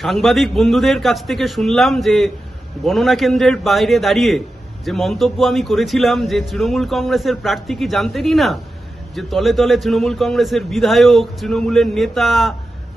সাংবাদিক বন্ধুদের কাছ থেকে শুনলাম যে গণনা কেন্দ্রের বাইরে দাঁড়িয়ে যে মন্তব্য আমি করেছিলাম যে তৃণমূল কংগ্রেসের প্রার্থী কি জানতেনই না? যে তলে তলে তৃণমূল কংগ্রেসের বিধায়ক, তৃণমূলের নেতা,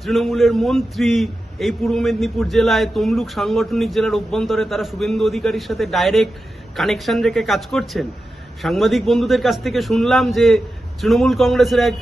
তৃণমূলের মন্ত্রী, এই পূর্ব মেদিনীপুর জেলায় তমলুক সাংগঠনিক জেলার অভ্যন্তরে তারা শুভেন্দু অধিকারীর সাথে ডাইরেক্ট কানেকশন রেখে কাজ করছেন। সাংবাদিক বন্ধুদের কাছ থেকে শুনলাম যে তৃণমূল কংগ্রেসের এক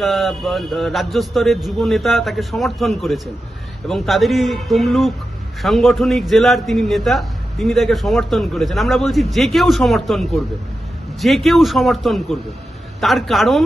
রাজ্য স্তরের যুব নেতা তাকে সমর্থন করেছেন। এবং তাদেরই তমলুক সাংগঠনিক জেলার তিনি নেতা, তিনি তাকে সমর্থন করেছেন। আমরা বলছি, যে কেউ সমর্থন করবে, যে কেউ সমর্থন করবে, তার কারণ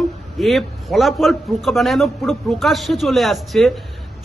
এ ফলাফল মানে একদম পুরো প্রকাশ্যে চলে আসছে,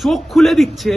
চোখ খুলে দিচ্ছে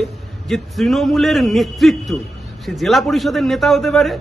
যে তৃণমূলের নেতৃত্ব, সে জেলা পরিষদের নেতা হতে পারে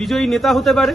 বিজয়ী নেতা হতে পারে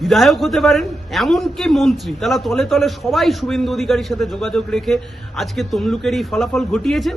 বিধায়ক হতে পারেন, এমনকি মন্ত্রী। তারা তলে তলে সবাই শুভেন্দু অধিকারীর সাথে যোগাযোগ রেখে আজকে তমলুকের এই ফলাফল ঘটিয়েছেন।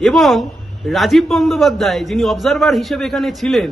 এবং রাজীব বন্দ্যোপাধ্যায়, যিনি অবজারভার হিসেবে এখানে ছিলেন,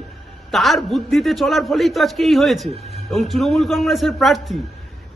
তার বুদ্ধিতে চলার ফলেই তো আজকে এই হয়েছে। এবং তৃণমূল কংগ্রেসের প্রার্থী,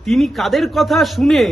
তিনি কাদের কথা শুনে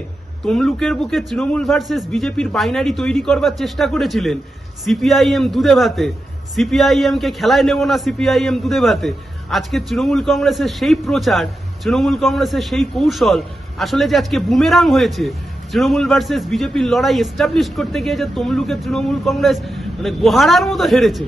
তমলুকের বুকে তৃণমূল ভার্সেস বিজেপির বাইনারি তৈরি করবার চেষ্টা করেছিলেন? সিপিআইএম দুধে ভাতে। সিপিআইএম কে খেলায় নেব না সিপিআইএম দুধে ভাতে। আজকে তৃণমূল কংগ্রেসের সেই প্রচার তৃণমূল কংগ্রেসের সেই কৌশল, আসলে যে আজকে বুমেরাং হয়েছে, তৃণমূল ভার্সেস বিজেপির লড়াই এস্টাবলিশ করতে গিয়ে যে তমলুকে তৃণমূল কংগ্রেস মানে গোহারার মতো হেরেছে,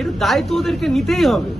এর দায় তো ওদেরকে নিতেই হবে।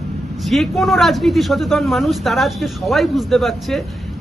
যে কোনো রাজনীতি সচেতন মানুষ, তারা আজকে সবাই বুঝতে পারছে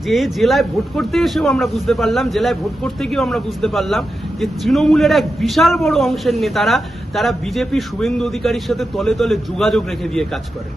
যে জেলায় ভোট করতে এসেও আমরা বুঝতে পারলাম, জেলায় ভোট করতে গিয়েও আমরা বুঝতে পারলাম যে তৃণমূলের এক বিশাল বড় অংশের নেতারা, তারা বিজেপি শুভেন্দু অধিকারীর সাথে তলে তলে যোগাযোগ রেখে দিয়ে কাজ করে।